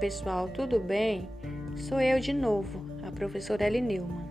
pessoal, tudo bem? Sou eu de novo, a professora Ellie Neumann.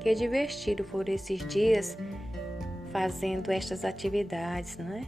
Que divertido por esses dias fazendo estas atividades, né?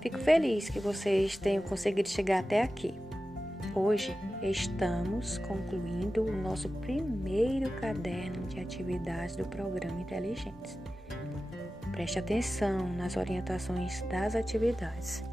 Fico feliz que vocês tenham conseguido chegar até aqui. Hoje estamos concluindo o nosso primeiro caderno de atividades do programa Inteligentes. Preste atenção nas orientações das atividades.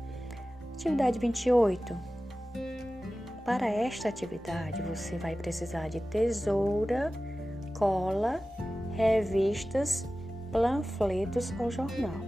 Atividade 28. Para esta atividade, você vai precisar de tesoura, cola, revistas, panfletos ou jornal.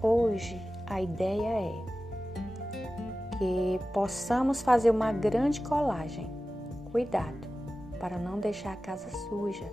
Hoje, a ideia é que possamos fazer uma grande colagem. Cuidado para não deixar a casa suja,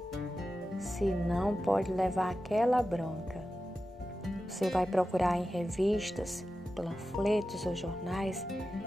senão pode levar aquela bronca. Você vai procurar em revistas, panfletos ou jornais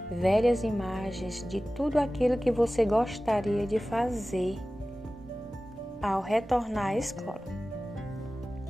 velhas imagens de tudo aquilo que você gostaria de fazer ao retornar à escola.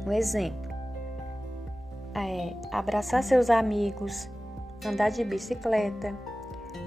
Um exemplo é abraçar seus amigos, andar de bicicleta,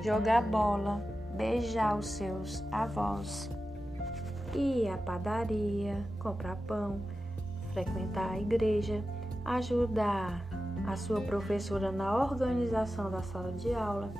jogar bola, beijar os seus avós, ir à padaria, comprar pão, frequentar a igreja, ajudar a sua professora na organização da sala de aula,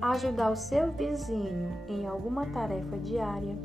ajudar o seu vizinho em alguma tarefa diária,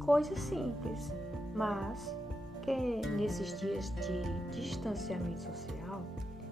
coisas simples, mas que nesses dias de distanciamento social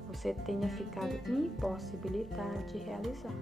você tenha ficado impossibilitado de realizar.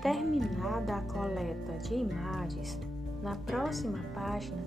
Terminada a coleta de imagens, na próxima página,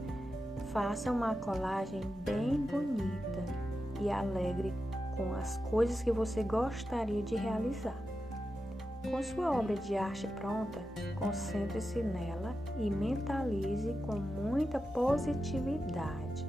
faça uma colagem bem bonita e alegre com as coisas que você gostaria de realizar. Com sua obra de arte pronta, concentre-se nela e mentalize com muita positividade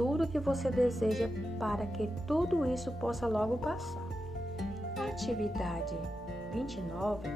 tudo que você deseja para que tudo isso possa logo passar. Atividade 29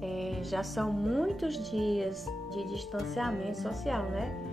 é, já são muitos dias de distanciamento social, né?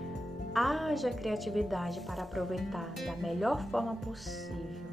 Haja criatividade para aproveitar da melhor forma possível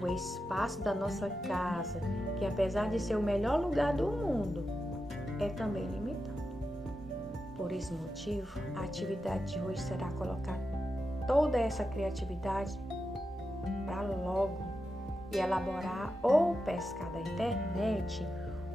o espaço da nossa casa, que apesar de ser o melhor lugar do mundo, é também limitado. Por esse motivo, a atividade de hoje será colocar toda essa criatividade para logo e elaborar ou pescar da internet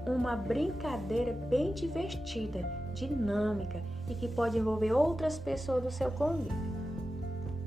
uma brincadeira bem divertida, dinâmica e que pode envolver outras pessoas do seu convívio.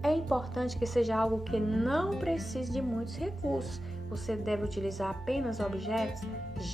É importante que seja algo que não precise de muitos recursos. Você deve utilizar apenas objetos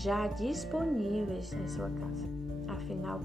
já disponíveis em sua casa. Afinal,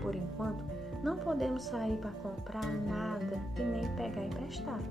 por enquanto, não podemos sair para comprar nada e nem pegar emprestado.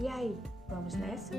E aí, vamos nessa?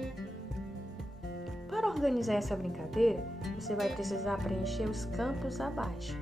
Para organizar essa brincadeira, você vai precisar preencher os campos abaixo.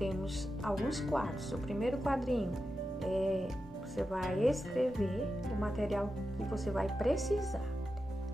Temos alguns quadros. O primeiro quadrinho é você vai escrever o material que você vai precisar.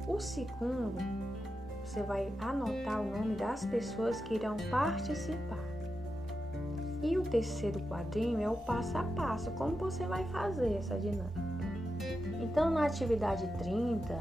O segundo, você vai anotar o nome das pessoas que irão participar. E o terceiro quadrinho é o passo a passo, como você vai fazer essa dinâmica. Então, na atividade 30,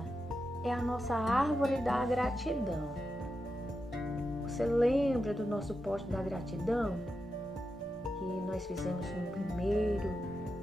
é a nossa árvore da gratidão. Você lembra do nosso posto da gratidão? Nós fizemos no primeiro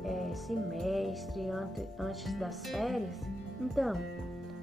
é, semestre, antes das férias? Então,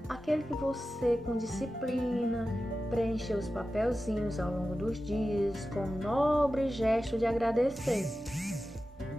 aquele que você, com disciplina, preencher os papelzinhos ao longo dos dias com nobre gesto de agradecer.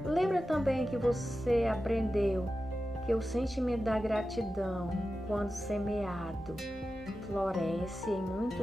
Lembra também que você aprendeu que o sentimento da gratidão, quando semeado, floresce em muito,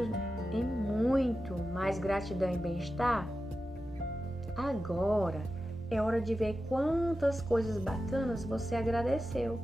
em muito mais gratidão e bem-estar? Agora é hora de ver quantas coisas bacanas você agradeceu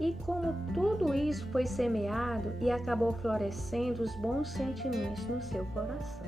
e como tudo isso foi semeado e acabou florescendo os bons sentimentos no seu coração.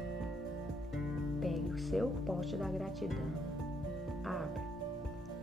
Pegue o seu pote da gratidão, abra,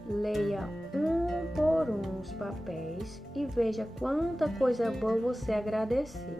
leia um por um os papéis e veja quanta coisa boa você agradeceu.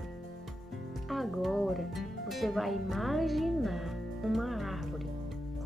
Agora você vai imaginar uma árvore,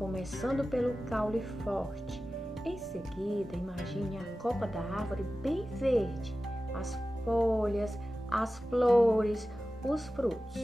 começando pelo caule forte em seguida, imagine a copa da árvore bem verde, as folhas, as flores, os frutos.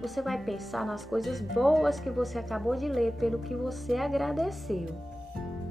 Você vai pensar nas coisas boas que você acabou de ler, pelo que você agradeceu.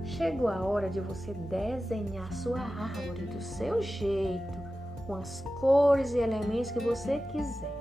Chegou a hora de você desenhar sua árvore do seu jeito, com as cores e elementos que você quiser,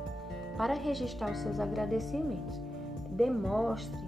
para registrar os seus agradecimentos. Demonstre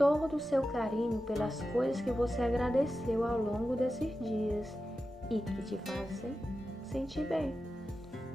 todo o seu carinho pelas coisas que você agradeceu ao longo desses dias e que te fazem sentir bem.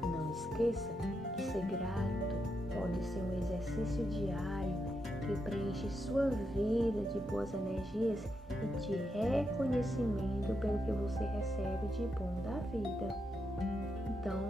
Não esqueça que ser grato pode ser um exercício diário que preenche sua vida de boas energias e de reconhecimento pelo que você recebe de bom da vida. Então,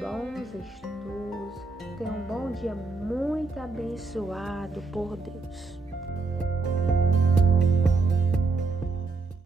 bons estudos, tenha um bom dia muito abençoado por Deus.